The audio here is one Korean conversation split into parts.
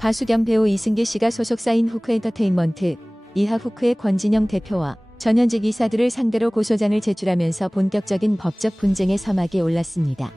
가수 겸 배우 이승기 씨가 소속사인 후크엔터테인먼트 이하 후크의 권진영 대표와 전현직 이사들을 상대로 고소장을 제출하면서 본격적인 법적 분쟁의 서막이 올랐습니다.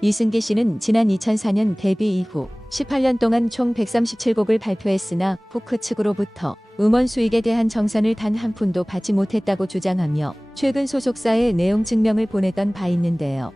이승기 씨는 지난 2004년 데뷔 이후 18년 동안 총 137곡을 발표했으나 후크 측으로부터 음원 수익에 대한 정산을 단 한 푼도 받지 못했다고 주장하며 최근 소속사에 내용 증명을 보냈던 바 있는데요.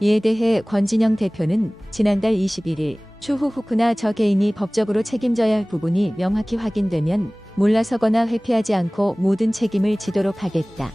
이에 대해 권진영 대표는 지난달 21일 추후 후크나 저 개인이 법적으로 책임져야 할 부분이 명확히 확인되면 물러서거나 회피하지 않고 모든 책임을 지도록 하겠다.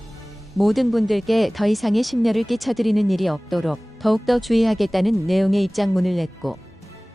모든 분들께 더 이상의 심려를 끼쳐드리는 일이 없도록 더욱더 주의하겠다는 내용의 입장문을 냈고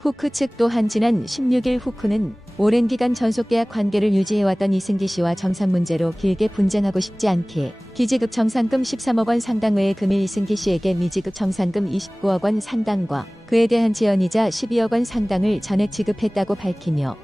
후크 측 또한 지난 16일 후크는 오랜 기간 전속계약 관계를 유지해왔던 이승기 씨와 정산 문제로 길게 분쟁하고 싶지 않게 기지급 정산금 13억 원 상당 외의 금일 이승기 씨에게 미지급 정산금 29억 원 상당과 그에 대한 지연이자 12억 원 상당을 전액 지급했다고 밝히며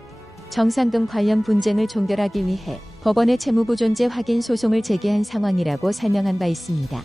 정산금 관련 분쟁을 종결하기 위해 법원에 채무부 존재 확인 소송을 제기한 상황이라고 설명한 바 있습니다.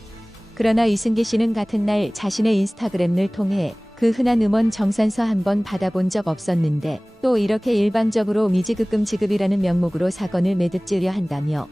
그러나 이승기 씨는 같은 날 자신의 인스타그램을 통해 그 흔한 음원 정산서 한번 받아본 적 없었는데 또 이렇게 일방적으로 미지급금 지급이라는 명목으로 사건을 매듭지으려 한다며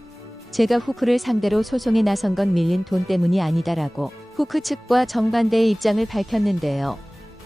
제가 후크를 상대로 소송에 나선 건 밀린 돈 때문이 아니다라고 후크 측과 정반대의 입장을 밝혔는데요.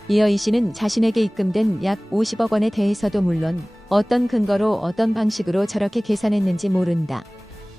이어 이 씨는 자신에게 입금된 약 50억 원에 대해서도 물론 어떤 근거로 어떤 방식으로 저렇게 계산했는지 모른다.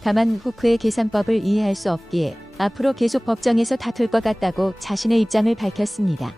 다만 후크의 계산법을 이해할 수 없기에 앞으로 계속 법정에서 다툴 것 같다고 자신의 입장을 밝혔습니다.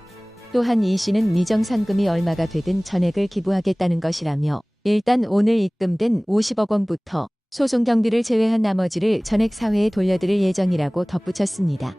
또한 이 씨는 미정산금이 얼마가 되든 전액을 기부하겠다는 것이라며 일단 오늘 입금된 50억 원부터 소송 경비를 제외한 나머지를 전액 사회에 돌려드릴 예정이라고 덧붙였습니다.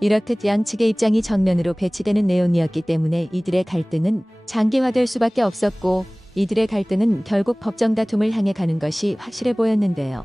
이렇듯 양측의 입장이 정면으로 배치되는 내용이었기 때문에 이들의 갈등은 장기화될 수밖에 없었고 이들의 갈등은 결국 법정 다툼을 향해 가는 것이 확실해 보였는데요.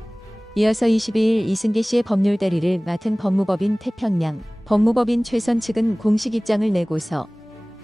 이어서 22일 이승기 씨의 법률 대리를 맡은 법무법인 태평양 법무법인 최선 측은 공식 입장을 내고서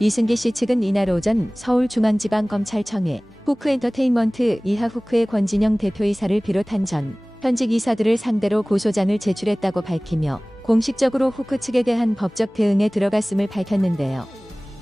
이승기 씨 측은 이날 오전 서울중앙지방검찰청에 후크엔터테인먼트 이하 후크의 권진영 대표이사를 비롯한 전 현직 이사들을 상대로 고소장을 제출했다고 밝히며 공식적으로 후크 측에 대한 법적 대응에 들어갔음을 밝혔는데요.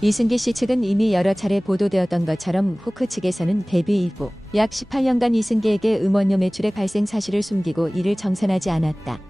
이승기 씨 측은 이미 여러 차례 보도되었던 것처럼 후크 측에서는 데뷔 이후 약 18년간 이승기에게 음원료 매출의 발생 사실을 숨기고 이를 정산하지 않았다.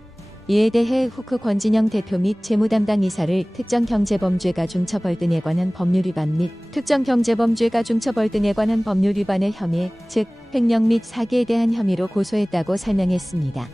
이에 대해 후크 권진영 대표 및 재무담당 이사를 특정 경제범죄가 중처벌 등에 관한 법률 위반 및 특정 경제범죄가 중처벌 등에 관한 법률 위반의 혐의, 즉 횡령 및 사기에 대한 혐의로 고소했다고 설명했습니다.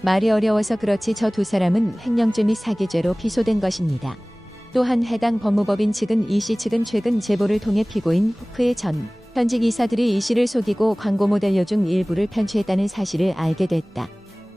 말이 어려워서 그렇지 저 두 사람은 횡령죄 및 사기죄로 피소된 것입니다. 또한 해당 법무법인 측은 이 씨 측은 최근 제보를 통해 피고인 후크의 전 현직 이사들이 이 씨를 속이고 광고 모델료 중 일부를 편취했다는 사실을 알게 됐다.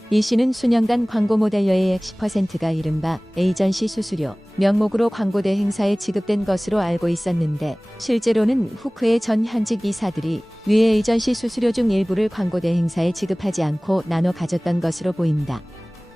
이 씨는 수년간 광고 모델료의 약 10%가 이른바 에이전시 수수료 명목으로 광고대 행사에 지급된 것으로 알고 있었는데 실제로는 후크의 전 현직 이사들이 위의 에이전시 수수료 중 일부를 광고대 행사에 지급하지 않고 나눠 가졌던 것으로 보인다.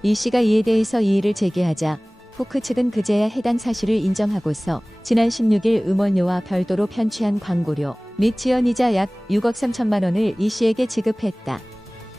이 씨가 이에 대해서 이의를 제기하자 후크 측은 그제야 해당 사실을 인정하고서 지난 16일 음원료와 별도로 편취한 광고료 및 지연이자 약 6억 3천만 원을 이 씨에게 지급했다.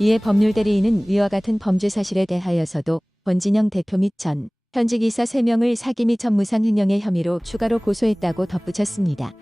이에 법률 대리인은 위와 같은 범죄 사실에 대하여서도 권진영 대표 및 전 현직 이사 3명을 사기 및 전무상 횡령의 혐의로 추가로 고소했다고 덧붙였습니다.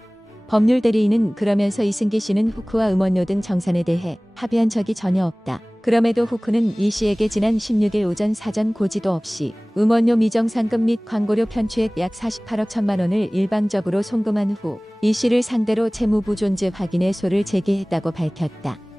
법률 대리인은 그러면서 이승기 씨는 후크와 음원료 등 정산에 대해 합의한 적이 전혀 없다. 그럼에도 후크는 이 씨에게 지난 16일 오전 사전 고지도 없이 음원료 미정상금 및 광고료 편취액 약 48억 천만 원을 일방적으로 송금한 후 이 씨를 상대로 채무부 존재 확인의 소를 제기했다고 밝혔다.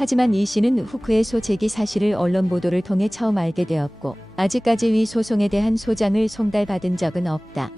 하지만 이 씨는 후크의 소 제기 사실을 언론 보도를 통해 처음 알게 되었고 아직까지 위 소송에 대한 소장을 송달받은 적은 없다.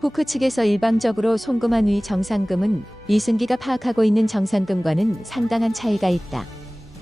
후크 측에서 일방적으로 송금한 위 정산금은 이승기가 파악하고 있는 정산금과는 상당한 차이가 있다.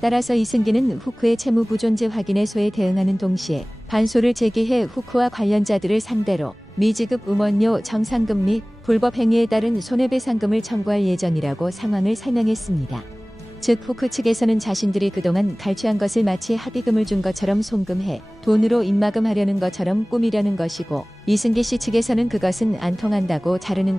따라서 이승기는 후크의 채무 부존재 확인의 소에 대응하는 동시에 반소를 제기해 후크와 관련자들을 상대로 미지급 음원료 정산금 및 불법 행위에 따른 손해배상금을 청구할 예정이라고 상황을 설명했습니다. 즉 후크 측에서는 자신들이 그동안 갈취한 것을 마치 합의금을 준 것처럼 송금해 돈으로 입마금하려는 것처럼 꾸미려는 것이고 이승기 씨 측에서는 그것은 안 통한다고 자르는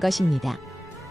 것입니다.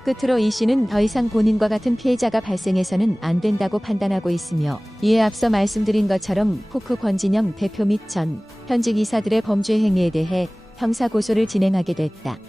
끝으로 이 씨는 더 이상 본인과 같은 피해자가 발생해서는 안 된다고 판단하고 있으며 이에 앞서 말씀드린 것처럼 후크 권진영 대표 및 전 현직 이사들의 범죄 행위에 대해 형사 고소를 진행하게 됐다.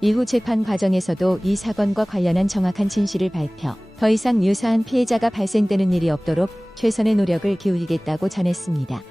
이후 재판 과정에서도 이 사건과 관련한 정확한 진실을 발표, 더 이상 유사한 피해자가 발생되는 일이 없도록 최선의 노력을 기울이겠다고 전했습니다.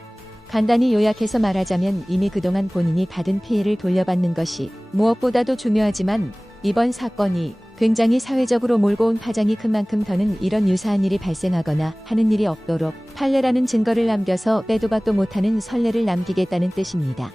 간단히 요약해서 말하자면 이미 그동안 본인이 받은 피해를 돌려받는 것이 무엇보다도 중요하지만 이번 사건이 굉장히 사회적으로 몰고 온 파장이 큰 만큼 더는 이런 유사한 일이 발생하거나 하는 일이 없도록 판례라는 증거를 남겨서 빼도 박도 못하는 선례를 남기겠다는 뜻입니다.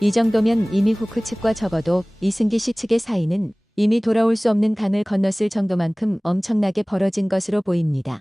이 정도면 이미 후크 측과 적어도 이승기 씨 측의 사이는 이미 돌아올 수 없는 강을 건넜을 정도만큼 엄청나게 벌어진 것으로 보입니다.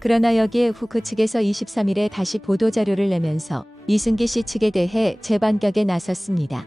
그러나 여기에 후크 측에서 23일에 다시 보도자료를 내면서 이승기 씨 측에 대해 재반격에 나섰습니다.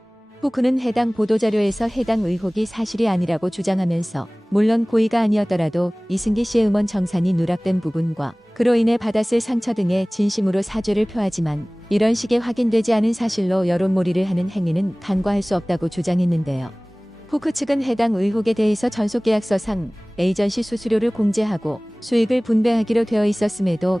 후크는 해당 보도자료에서 해당 의혹이 사실이 아니라고 주장하면서 물론 고의가 아니었더라도 이승기 씨의 음원 정산이 누락된 부분과 그로 인해 받았을 상처 등에 진심으로 사죄를 표하지만 이런 식의 확인되지 않은 사실로 여론몰이를 하는 행위는 간과할 수 없다고 주장했는데요. 후크 측은 해당 의혹에 대해서 전속계약서상 에이전시 수수료를 공제하고 수익을 분배하기로 되어 있었음에도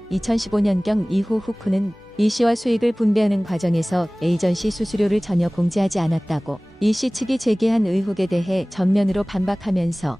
2015년경 이후 후크는 이 씨와 수익을 분배하는 과정에서 에이전시 수수료를 전혀 공제하지 않았다고 이 씨 측이 제기한 의혹에 대해 전면으로 반박하면서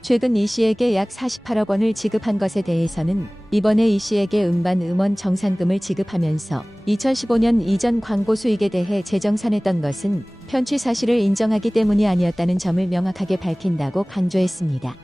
최근 이 씨에게 약 48억 원을 지급한 것에 대해서는 이번에 이 씨에게 음반 음원 정산금을 지급하면서 2015년 이전 광고 수익에 대해 재정산했던 것은 편취 사실을 인정하기 때문이 아니었다는 점을 명확하게 밝힌다고 강조했습니다.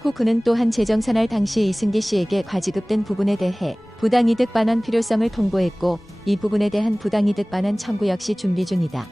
후크는 또한 재정산할 당시 이승기 씨에게 과지급된 부분에 대해 부당이득 반환 필요성을 통보했고 이 부분에 대한 부당이득 반환 청구 역시 준비 중이다.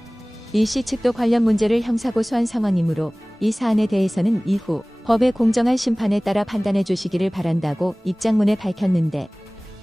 이 씨 측도 관련 문제를 형사고소한 상황이므로 이 사안에 대해서는 이후 법의 공정한 심판에 따라 판단해 주시기를 바란다고 입장문에 밝혔는데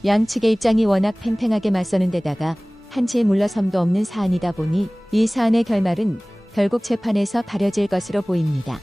양측의 입장이 워낙 팽팽하게 맞서는 데다가 한치의 물러섬도 없는 사안이다 보니 이 사안의 결말은 결국 재판에서 가려질 것으로 보입니다.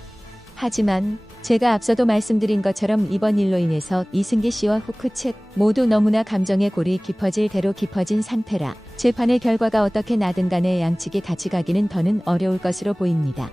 하지만 제가 앞서도 말씀드린 것처럼 이번 일로 인해서 이승기 씨와 후크 측 모두 너무나 감정의 골이 깊어질 대로 깊어진 상태라 재판의 결과가 어떻게 나든 간에 양측이 같이 가기는 더는 어려울 것으로 보입니다.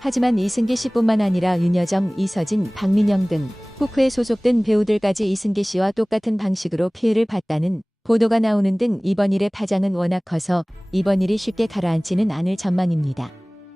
하지만 이승기 씨뿐만 아니라 윤여정, 이서진, 박민영 등 후크에 소속된 배우들까지 이승기 씨와 똑같은 방식으로 피해를 봤다는 보도가 나오는 등 이번 일의 파장은 워낙 커서 이번 일이 쉽게 가라앉지는 않을 전망입니다.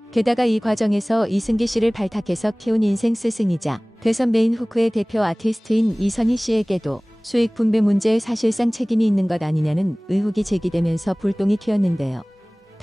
게다가 이 과정에서 이승기 씨를 발탁해서 키운 인생 스승이자 대선배인 후크의 대표 아티스트인 이선희 씨에게도 수익 분배 문제에 사실상 책임이 있는 것 아니냐는 의혹이 제기되면서 불똥이 튀었는데요.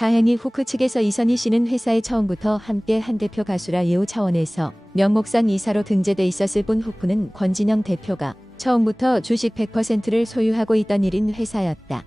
다행히 후크 측에서 이선희 씨는 회사에 처음부터 함께 한 대표 가수라 예우 차원에서 명목상 이사로 등재돼 있었을 뿐 후크는 권진영 대표가 처음부터 주식 100%를 소유하고 있던 일인 회사였다.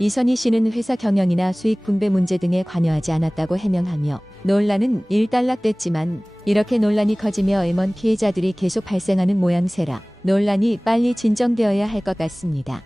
이선희 씨는 회사 경영이나 수익 분배 문제 등에 관여하지 않았다고 해명하며 논란은 일단락됐지만 이렇게 논란이 커지며 M1 피해자들이 계속 발생하는 모양새라 논란이 빨리 진정되어야 할 것 같습니다.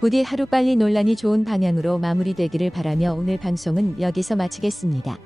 부디 하루빨리 논란이 좋은 방향으로 마무리되기를 바라며 오늘 방송은 여기서 마치겠습니다.